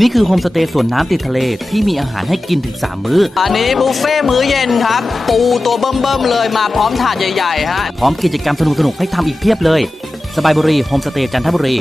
นี่คือโฮมสเตย์สวนน้ำติดทะเลที่มีอาหารให้กินถึง 3 มื้อ อันนี้บุฟเฟ่ต์มื้อเย็นครับ ปูตัวเบิ่มๆเลยมาพร้อมถาดใหญ่ๆฮะ พร้อมกิจกรรมสนุกๆให้ทำอีกเพียบเลย สบายบุรีโฮมสเตย์จันทบุรี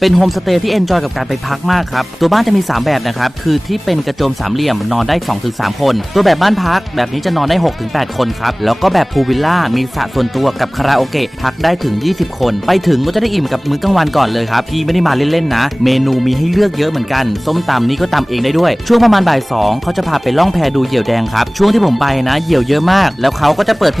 เป็นโฮมสเตย์ที่เอนจอยกับการไปพักมากครับ ตัวบ้านจะมี 3 แบบนะครับ คือที่เป็นกระโจมสามเหลี่ยมนอนได้ 2-3 คน ตัวแบบบ้านพักแบบนี้จะนอนได้ 6-8 คนครับ แล้วก็แบบพูลวิลล่ามีสระส่วนตัวกับคาราโอเกะพักได้ถึง 20 คน ไปถึงก็จะได้อิ่มกับมื้อกลางวันก่อนเลยครับที่ไม่ได้มาเล่นๆนะ เมนูมีให้เลือกเยอะเหมือนกัน ส้มตำนี่ก็ตำเองได้ด้วย ช่วงประมาณบ่ายสองเขาจะพาไปล่องแพดูเหยี่ยวแดงครับ ช่วงที่ผมไปนะเหยี่ยวเยอะมาก แล้วเขาก็จะเปิดเพ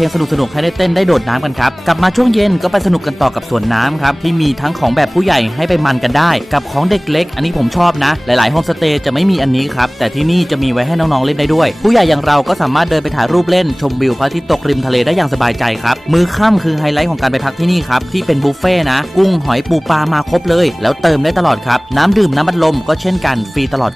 ลงสนุกๆให้ได้เต้นได้โดดน้ำกันครับ กลับมาช่วงเย็นก็ไปสนุกกันต่อกับสวนน้ำครับที่มีทั้งของแบบผู้ใหญ่ให้ไปมันกันได้ กับของเด็กเล็ก อันนี้ผมชอบนะ หลายๆโฮมสเตย์จะไม่มีอันนี้ครับ แต่ที่นี่จะมีไว้ให้น้อง ๆ เล่นได้ด้วย ผู้ใหญ่อย่างเราก็สามารถเดินไปถ่ายรูปเล่นชมวิวพระอาทิตย์ตกริมทะเลได้อย่างสบายใจครับมือค่ำคือไฮไลท์ของการไปพักที่นี่ครับที่เป็นบุฟเฟ่นะกุ้งหอยปูปลามาครบเลย แล้วเติมได้ตลอดครับน้ำดื่มน้ำบัดลมก็เช่นกันฟรีตลอด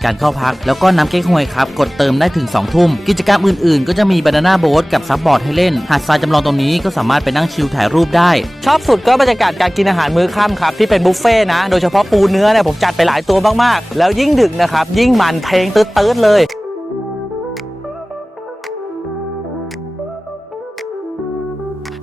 การเข้าพัก แล้วก็น้ำเก๊กฮวยครับกดเติมได้ถึง2ทุ่มกิจกรรมอื่นๆ ก็จะมีบานาน่าโบ๊ทกับซับบอร์ดให้เล่น หาดทรายจำลองตรงนี้ก็สามารถไปนั่งชิลถ่ายรูปได้ ชอบสุดก็บรรยากาศการกินอาหารมื้อค่ำครับที่เป็นบุฟเฟ่นะโดยเฉพาะปูเนื้อเนี่ยผมจัดไปหลายตัวมากๆ แล้วยิ่งดึกนะครับ ยิ่งมันเพลงตืดๆเลย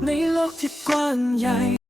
ในโลกที่กว้างใหญ่